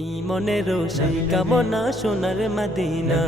এই মনেরও সেই কামনা সোনার মদিনা।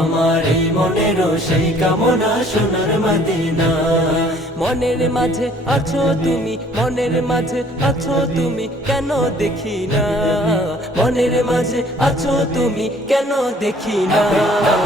আমার এই মনেরও সেই কামনা সোনার মদিনা। মনের মাঝে আছো তুমি মনের মাঝে আছো তুমি কেন দেখি না? মনের মাঝে আছো তুমি কেন দেখি না?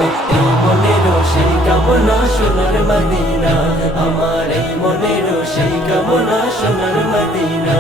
এই মনেরও সেই কামনা সোনার মদিনা। আমার এই মনের সেই কামনা সোনার মদিনা।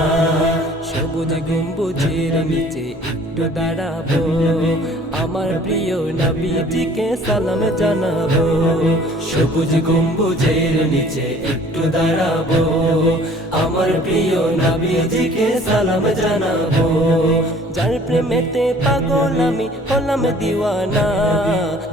সবুজ গম্বুজের নিচে একটু দাঁড়াবো। আমার প্রিয় নবীজিকে সালাম জানাব। সবুজ গম্বুজের নিচে একটু দাঁড়াবো। আমার প্রিয় নবীজিকে সালাম জানাব। যার প্রেমেতে পাগল আমি হলাম দিওয়ানা।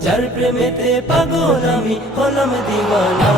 যার প্রেমেতে পাগল আমি হলাম দিওয়ানা।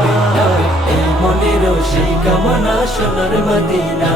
এই মনেরও সেই কামনা সোনার মদিনা।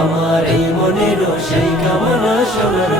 আমার এই মনেরও সেই কামনা সোনার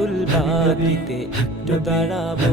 জান্নাতুল বাগিতে একটু দাঁড়াবো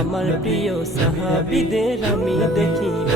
আমার প্রিয় সাহাবিদের আমি দেখিব।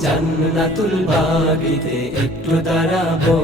জান্নাতুল বাগিতে একটু দাঁড়াবো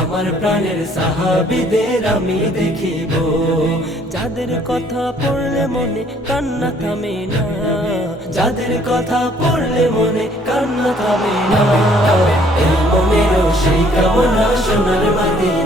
আমার প্রাণের সাহাবিদের আমি দেখিব। যাদের কথা পড়লে মনে কান্না থামে না। যাদের কথা পড়লে মনে কান্না থামে না। এই মনেরও সেই কামনা সোনার মদিনা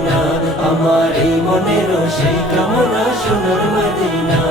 সেই কামনা সোনার মদিনা।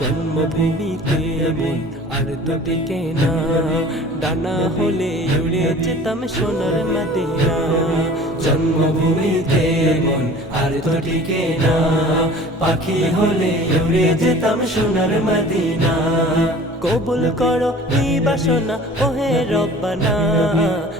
জন্মভূমিতে মন আর দুটিকে না ডানা হলে উড়ে যেতাম সোনার মদিনা। জন্মভূমিতে মন আর দুটিকে না পাখি হলে উড়ে যেতাম সোনার মদিনা। কবুল করো এই বাসনা, ওহে রব্বানা।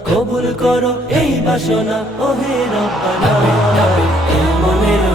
কবুল করো এই বাসনা, ওহে রব্বানা।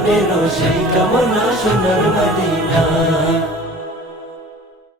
মনেরও সেই কামনা সোনার মদিনা।